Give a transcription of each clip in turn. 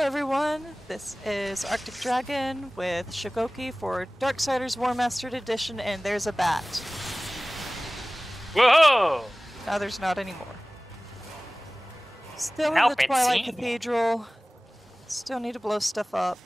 everyone, this is Arctic Dragon with Shigoki for Darksiders Warmastered Edition, and there's a bat. Whoa! Now there's not anymore. Still Help in the Twilight? Cathedral. Still need to blow stuff up.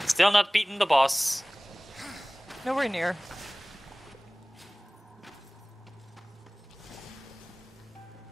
Still not beating the boss. Nowhere near.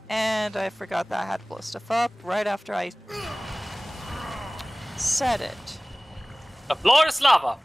And I forgot that I had to blow stuff up right after I said it. The floor is lava.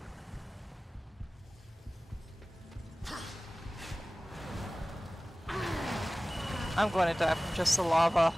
I'm going to die from just the lava.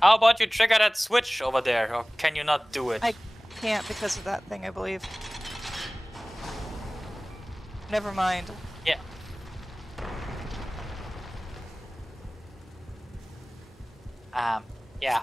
How about you trigger that switch over there, or can you not do it? I can't because of that thing, I believe. Never mind. Yeah. Um, yeah.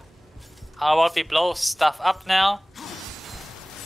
How about we blow stuff up now?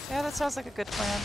Yeah, that sounds like a good plan.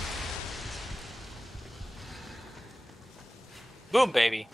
Boom, baby.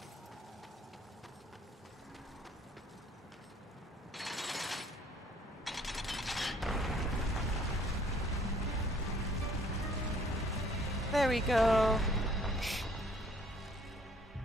There we go.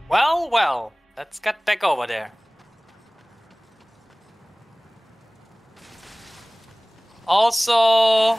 Well, well. Let's get back over there. Also...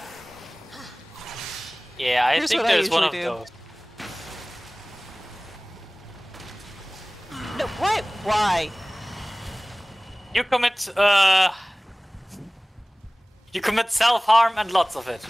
Yeah, I Here's think what I there's one of do. those. No, what? Why? You commit, uh... You commit self-harm and lots of it.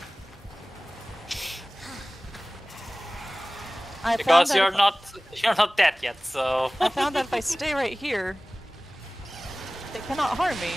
I Because you're not, you're not dead yet, so... I found that if I stay right here, they cannot harm me.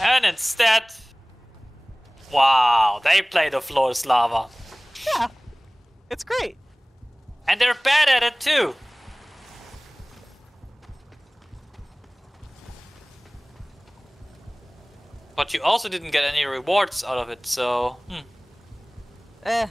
And instead... Wow, they play the floor lava. Yeah, it's great. And they're bad at it too. But you also didn't get any rewards out of it, so... Hmm. Eh,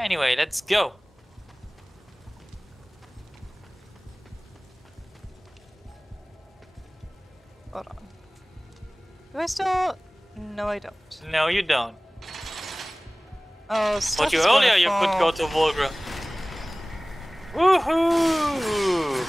Anyway, let's go. hold on. Still? No, I don't. No, you don't. Oh, But you earlier you could go to Volgra. Woohoo!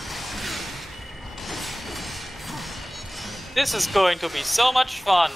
This is going to be so much fun.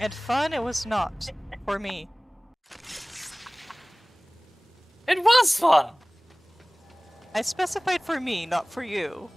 And fun it was not for me. It was fun. I specified for me, not for you.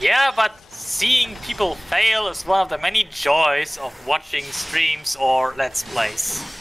Yeah, but seeing people fail is one of the many joys of watching streams or Let's Plays.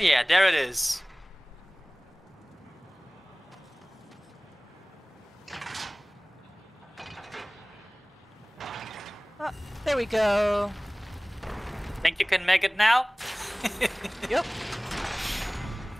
Yeah, there it is. Ah, there we go. Think you can make it now? Yep.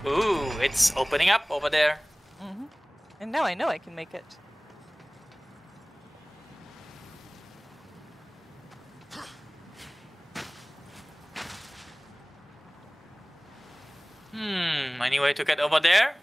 Ooh, it's opening up over there. hmm And now I know I can make it. Hmm, any way to get over there?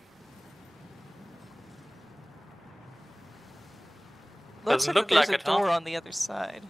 Looks Doesn't like look there's like a it, huh? door on the other side.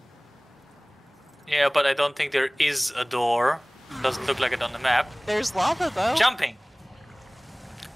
Yeah, but I don't think there is a door. Doesn't look like it on the map. There's lava though. Jumping!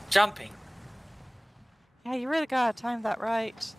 Jumping. Yeah, you really gotta time that right.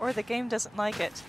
Or the game doesn't like it.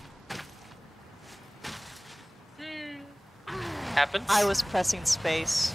Hmm. Happens. I was pressing space.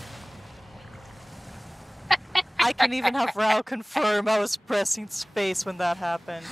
I can even have Rao confirm I was pressing space when that happened.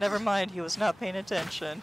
Never mind, he was not paying attention.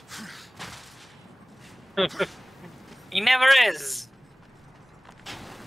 he never is.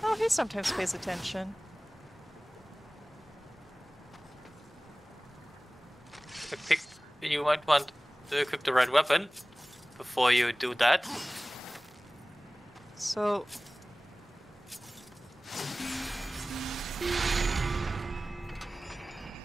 Oh, he sometimes pays attention. Pick, you might want to equip the right weapon before you do that. So...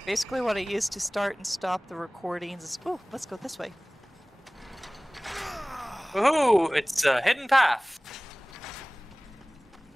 Basically, what I use to start and stop the recordings is. Oh, let's go this way. Ooh, it's a hidden path.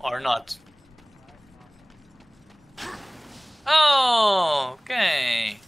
Or not. Oh, okay.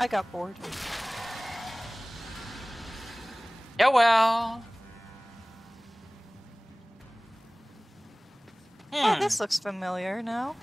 I got bored. Yeah, well. Oh, Hmm, this looks familiar now.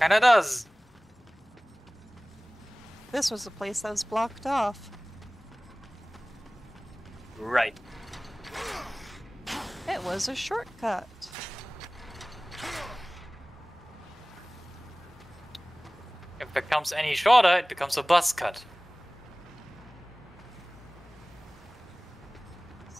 kinda does. This was the place that was blocked off. Right. It was a shortcut. If it becomes any shorter, it becomes a bus cut.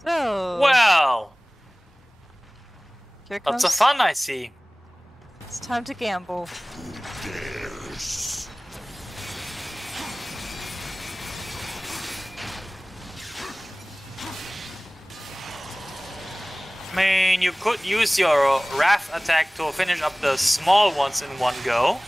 So. Well, here comes. lots of fun, I see. It's time to gamble. I mean, you could use your uh, Wrath attack to finish up the small ones in one go.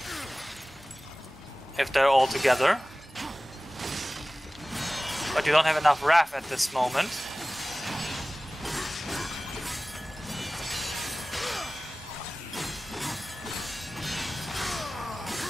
If they're all together. But you don't have enough Wrath at this moment.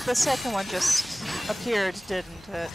The second one just appeared, didn't it?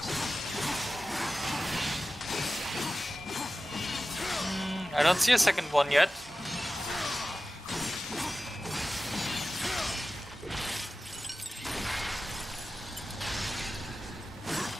Hmm, I don't see a second one yet.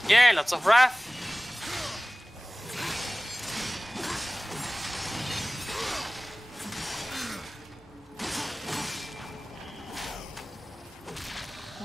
Yeah, lots of Wrath.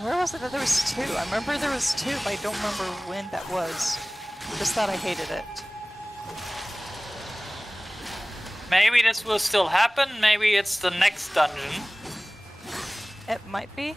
Where was it that there was two? I remember there was two, but I don't remember when that was. Just thought I hated it. Maybe this will still happen. Maybe it's the next dungeon. It might be.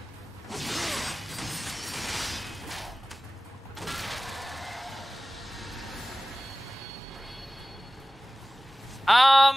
Um.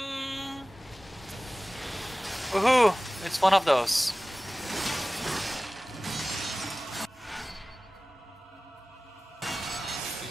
Woohoo! It's one of those.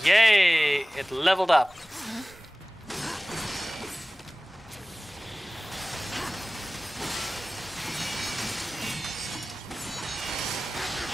Yay! It leveled up.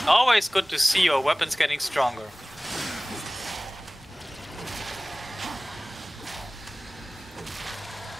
Always good to see your weapons getting stronger.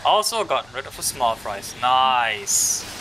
Also gotten rid of a small fries. Nice.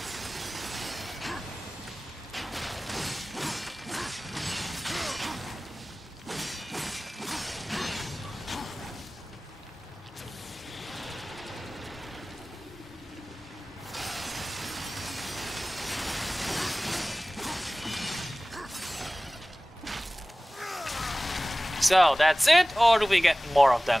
So that's it, or do we get more of them?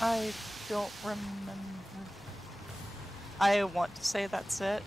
I don't remember. I want to say that's it.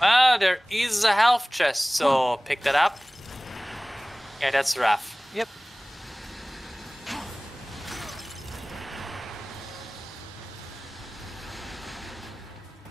Well, there is a health chest, so hmm. pick that up. Yeah, that's Raph. Yep.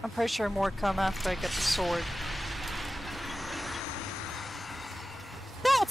I'm pretty sure more come after I get the sword.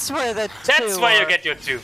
That's where the That's where are. you get your two.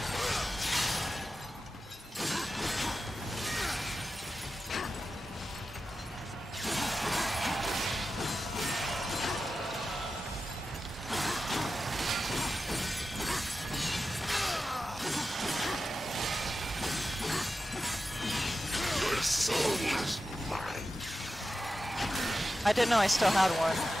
I didn't know I still had one.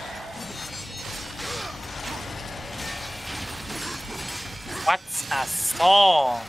A song?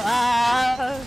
Ah.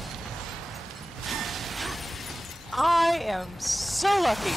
I am so lucky.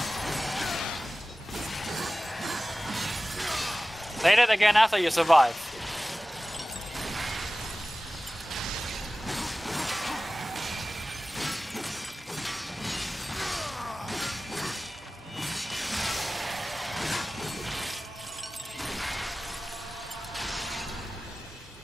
Say it again after you survive.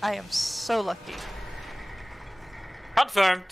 I am so lucky. Confirmed.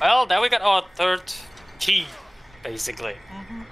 Well, there we got our third key, basically. Mm-hmm.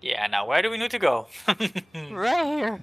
Yeah, now where do we need to go? Right here.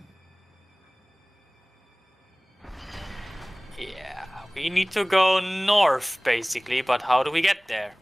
yeah, we need to go north, basically, but how do we get there?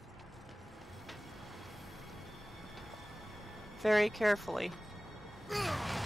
Very carefully.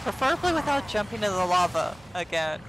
Preferably without jumping into the lava again.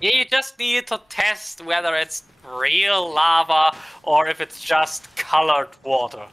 Yeah, you just need to test whether it's real lava or if it's just colored water.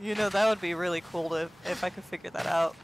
You know, that would be really cool to, if I could figure that out.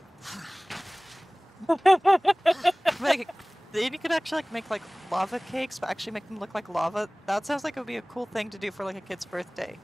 like, then you could actually like make like lava cakes, but actually make them look like lava. That sounds like it would be a cool thing to do for like a kid's birthday.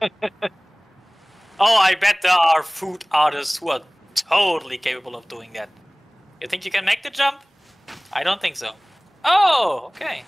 Oh, I bet there are food artists who are totally capable of doing that. You think you can make the jump? I don't think so. Oh, okay.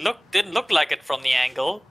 Look, didn't look like it from the angle,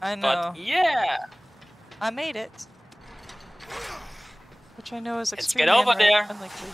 I know. but yeah. I made it. Which I know is Let's extremely get over there. unlikely.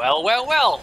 Well, well, well.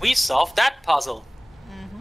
We solved that puzzle. hmm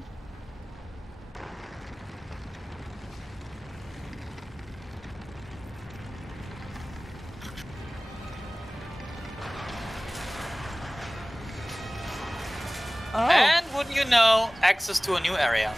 Oh, And wouldn't you know, access to a new area.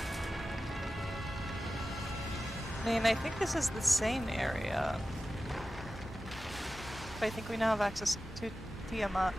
I mean, I think this is the same area. I think we now have access to Tiamat.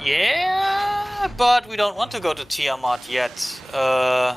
Yeah, but we don't want to go to Tiamat yet. Uh,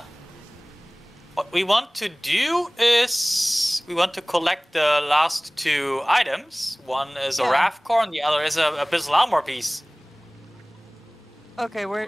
what we want to do is we want to collect the last two items. One is a Yeah. Wrath Core, and the other is a abyssal armor piece. Okay, where?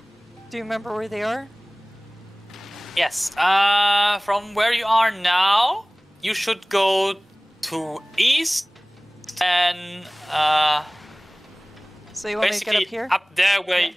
Do you remember where they are? Yes. Uh, from where you are now, you should go to east and uh, So you want me to get up here? up there where. Yeah.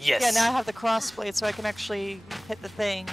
Yes. Yeah, now I have the crossblade, so I can actually hit the thing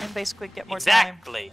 and basically get more time. exactly.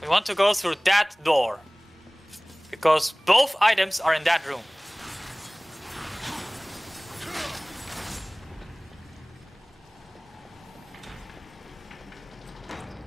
We want to go through that door because both items are in that room.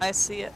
I see it.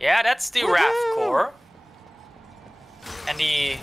Yeah, that's the Wrath Core. And the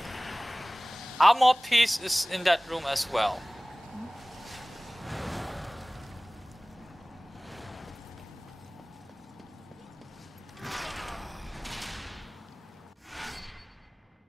armor piece is in that room as well.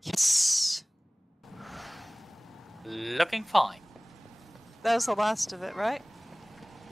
Yes. Looking fine. That was the last of it, right?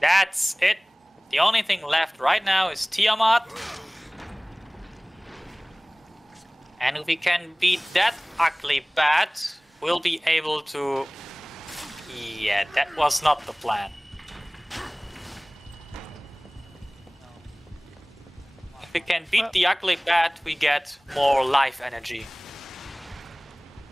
That's it. The only thing left right now is Tiamat. And if we can beat that ugly bat, we'll be able to... Yeah, that was not the plan. If we can beat the ugly bat, we get more life energy.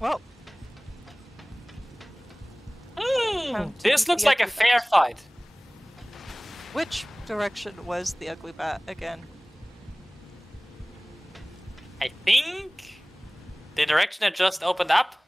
Well, Hmm. This looks like a fair bat. fight. Which direction was the ugly bat again? I think the direction that just opened up.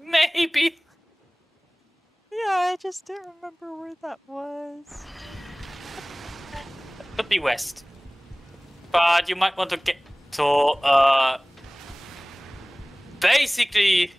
Maybe. Yeah, I just didn't remember where that was. Could be west. But you might want to get to uh basically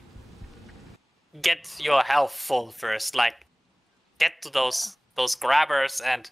get your health full first. Like get to those those grabbers and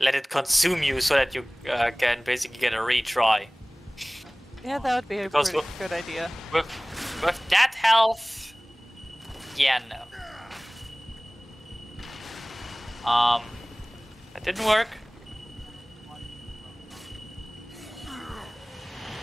let it consume you so that you uh, can basically get a retry. Yeah, that would be a Because pretty wh- good idea. With with that health, yeah, no. Um, that didn't work.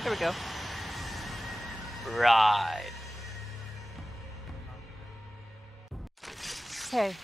Here we go. Right. Okay.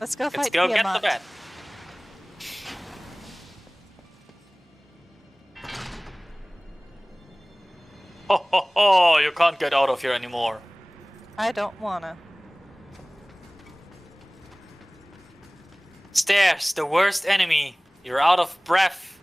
Let's go Let's fight go get the Tiamat. Ho ho ho! You can't get out of here anymore. I don't wanna. Stairs, the worst enemy. You're out of breath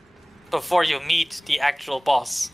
before you meet the actual boss.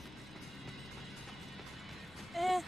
Eh.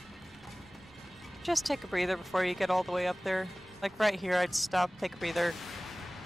Just take a breather before you get all the way up there. Like right here, I'd stop, take a breather,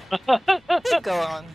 go on.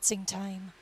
Cutscene time.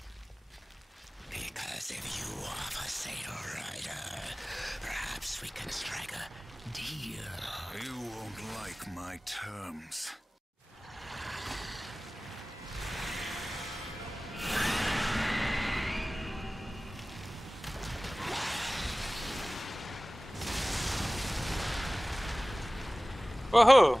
Woohoo!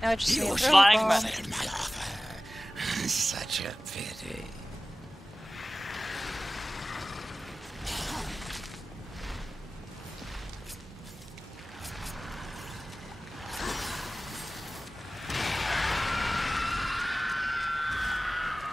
Now I just You need a should Flying bomb. man. my offer. Such a pity.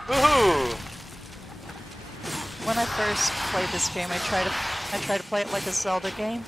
Woohoo! When I first played this game, I tried to I tried to play it like a Zelda game.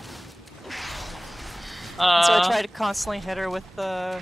Uh, so I tried to constantly hit her with the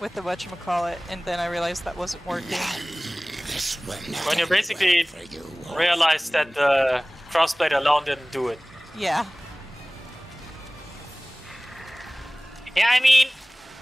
with the whatchamacallit, and then I realized that wasn't working. This will not when you end well basically for you, realize that the crossblade alone didn't do it. Yeah. Yeah, I mean,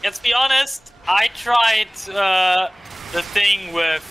let's be honest. I tried uh, the thing with.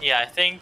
Yeah, I think.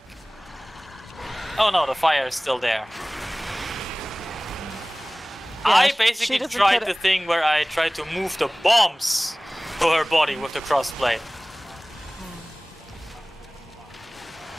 Oh no, the fire is still there. I Yeah, basically tried the thing where I tried to move the bombs to her body with the crossblade.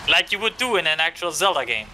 Like you would do in an actual Zelda game.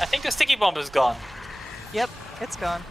I think the sticky bomb is gone. Yep, it's gone.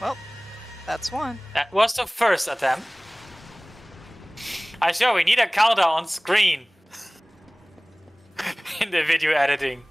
Well, that's one. That was the first attempt. I sure we need a counter on screen in the video editing.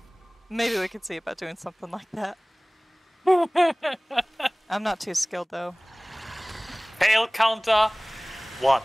Maybe we could see about doing something like that. I'm not too skilled though. Fail counter one.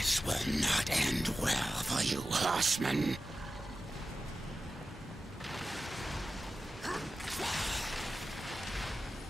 This will not end well for you, horsemen.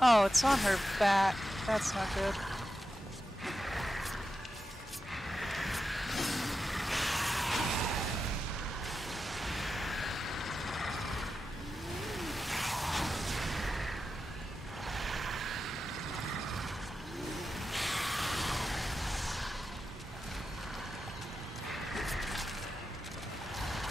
Oh, it's on her back. That's not good.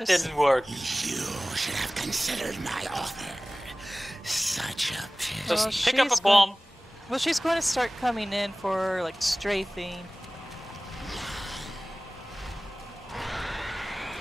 That that didn't work. You should have considered my offer. Such a pity. Just Well, pick up she's a going- bomb. Well, she's going to start coming in for like strafing.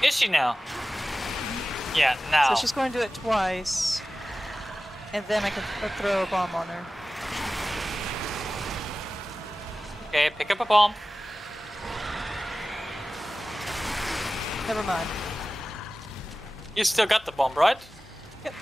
Is she now? Yeah, now. So she's going to do it twice. And then I can uh, throw a bomb on her. Okay, pick up a bomb. Never mind. You still got the bomb, right? Yep.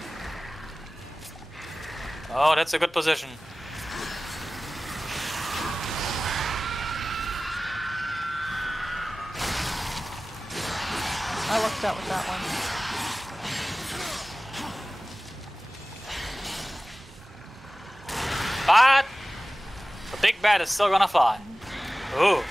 Oh, that's a good position. I lucked out with that one. But the big bat is still gonna fly. Ooh.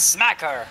Smack her.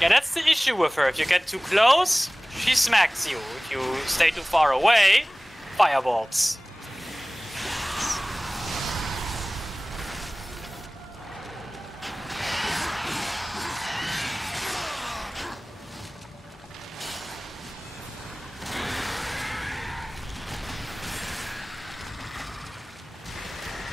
Yeah, that's the issue with her. If you get too close, she smacks you. If you stay too far away, fireballs.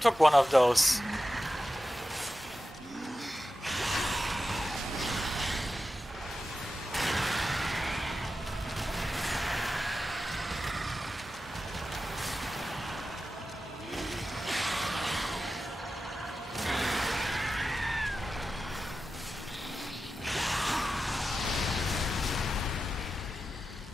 Took one of those.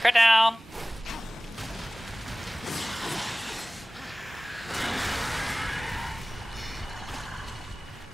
Take her down.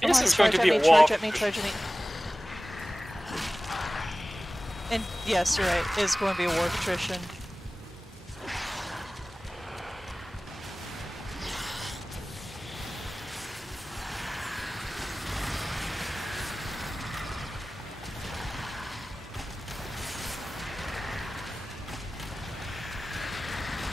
Come This on, is going to be at a me, walk. charge at me, charge at me. And yes, you're right. It's going to be a war of attrition.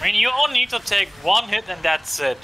I mean, you only need to take one hit and that's it.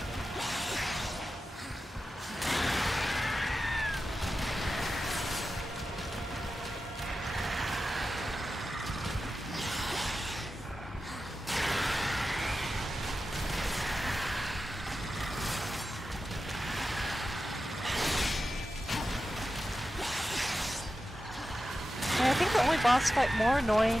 Boss fight more annoying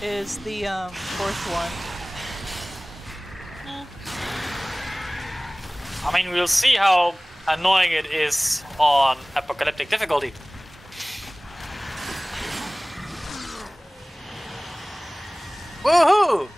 is the um, fourth one. I mean, we'll see how annoying it is on apocalyptic difficulty. Woohoo!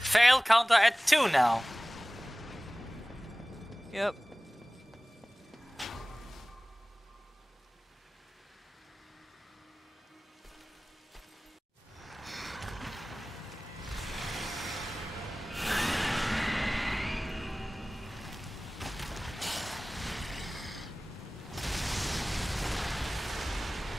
Fail counter at 2 now. Yep.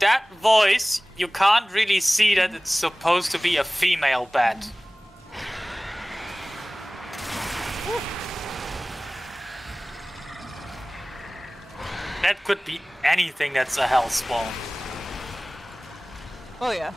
That voice, you can't really see that it's supposed to be a female bat. That could be anything that's a hellspawn. Oh yeah.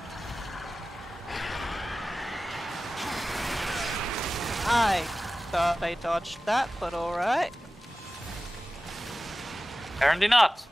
I thought I dodged that, but alright. Apparently not.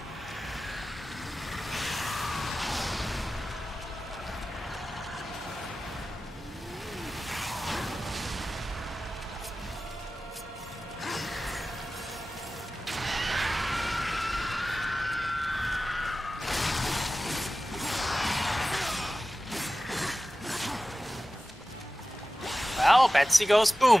Betsy goes boom.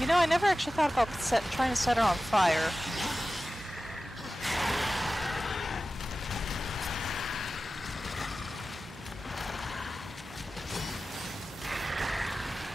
You know, I never actually thought about set, trying to set her on fire.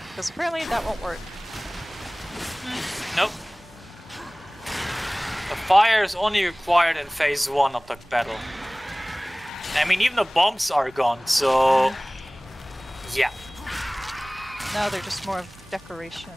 Because apparently that won't work. Hmm. Nope. The fire is only required in phase one of the battle. I mean, even the bombs are gone, so... Yeah. Now they're just more of decoration.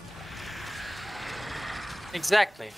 Exactly.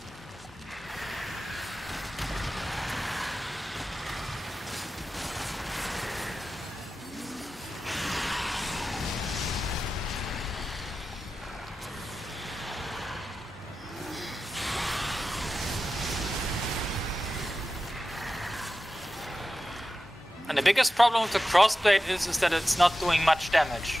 Biggest problem with the crossblade is, is that it's not doing much damage.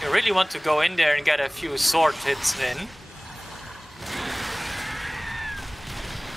You really want to go in there and get a few sword hits in.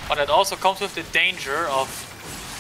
But it also comes with the danger of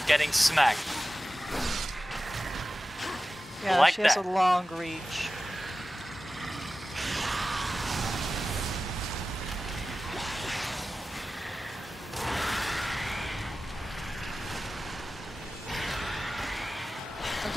getting smacked. Yeah, like she has that. a long reach.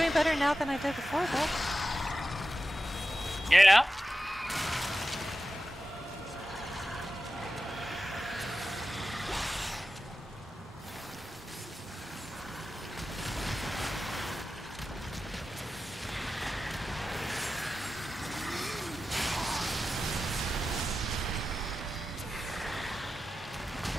Doing better now than I did before, though. Yeah.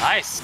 Nice.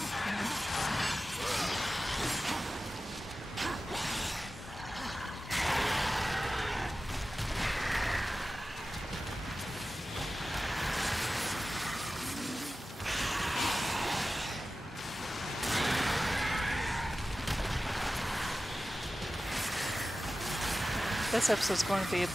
This episode's going to be a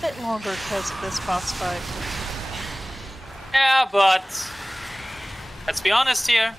bit longer because of this boss fight. Yeah, but Let's be honest here.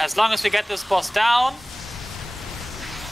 As long as we get this boss down,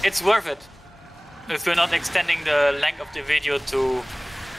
it's worth it. If we're not extending the length of the video to,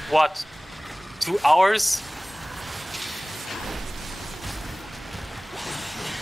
what, two hours?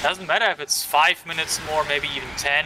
Doesn't matter if it's five minutes more, maybe even ten.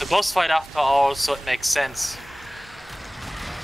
It's a boss fight after all, so it makes sense.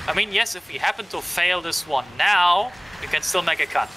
I mean, yes, if we happen to fail this one now, we can still make a cut.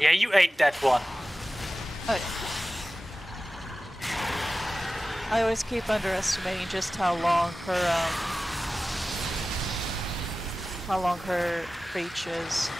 Yeah, you ate that one. I always keep underestimating just how long her um, how long her reach is.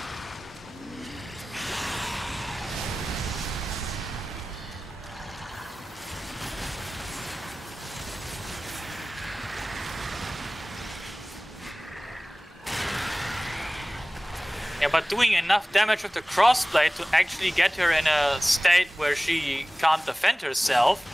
Yeah, but doing enough damage with the crossblade to actually get her in a state where she can't defend herself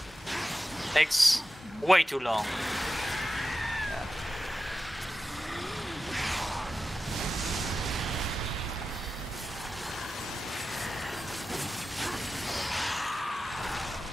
takes way too long.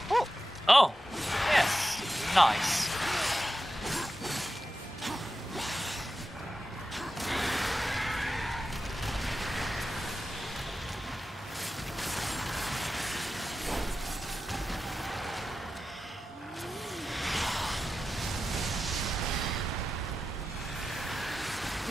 Oh, Oh, yes, nice.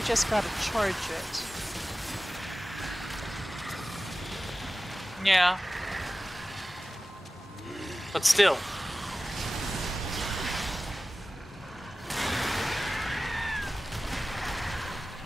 you just gotta charge it. Yeah. But still.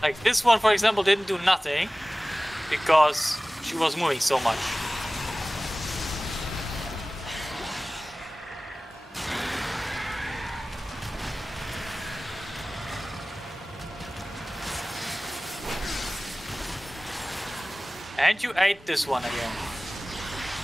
Like this one, for example, didn't do nothing because she was moving so much. You ate this one again.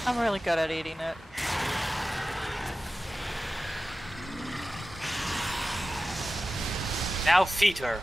I'm really good at eating it. Now feed her.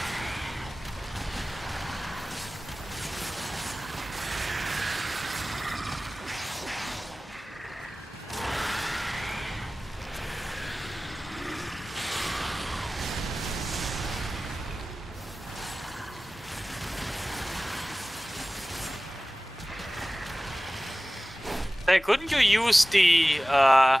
Hey, couldn't you use the uh,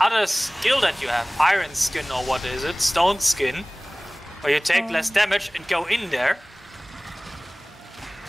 other skill that you have? Iron skin or what is it? Stone skin? Where you take less damage and go in there.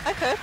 I could.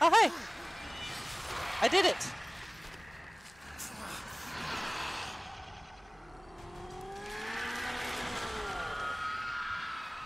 Oh, hey! I did it!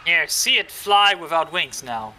Yeah, see it fly without wings now.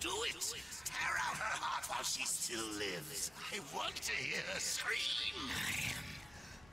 Do it! Tear out her heart while she still lives. I want to hear her scream. I am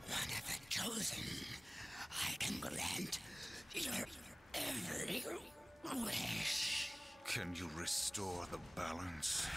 one of the chosen. I can grant your every wish. Can you restore the balance?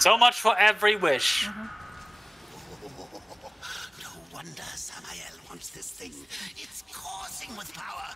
So much for every wish. No wonder Samael wants this thing. It's coursing with power.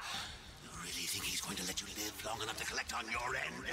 You really think he's going to let you live long enough to collect on your end?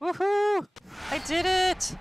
Woohoo! I did it!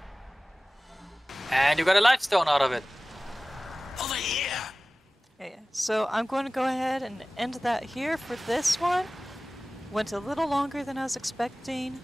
And you got a life stone out of it. Over here! Yeah, so I'm going to go ahead and end that here for this one. Went a little longer than I was expecting.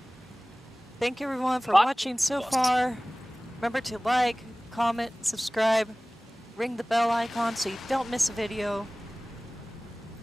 Thank you everyone for watching so Lost. far. Remember to like, comment, subscribe, ring the bell icon so you don't miss a video.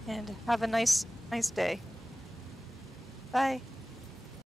And have a nice, nice day. Bye.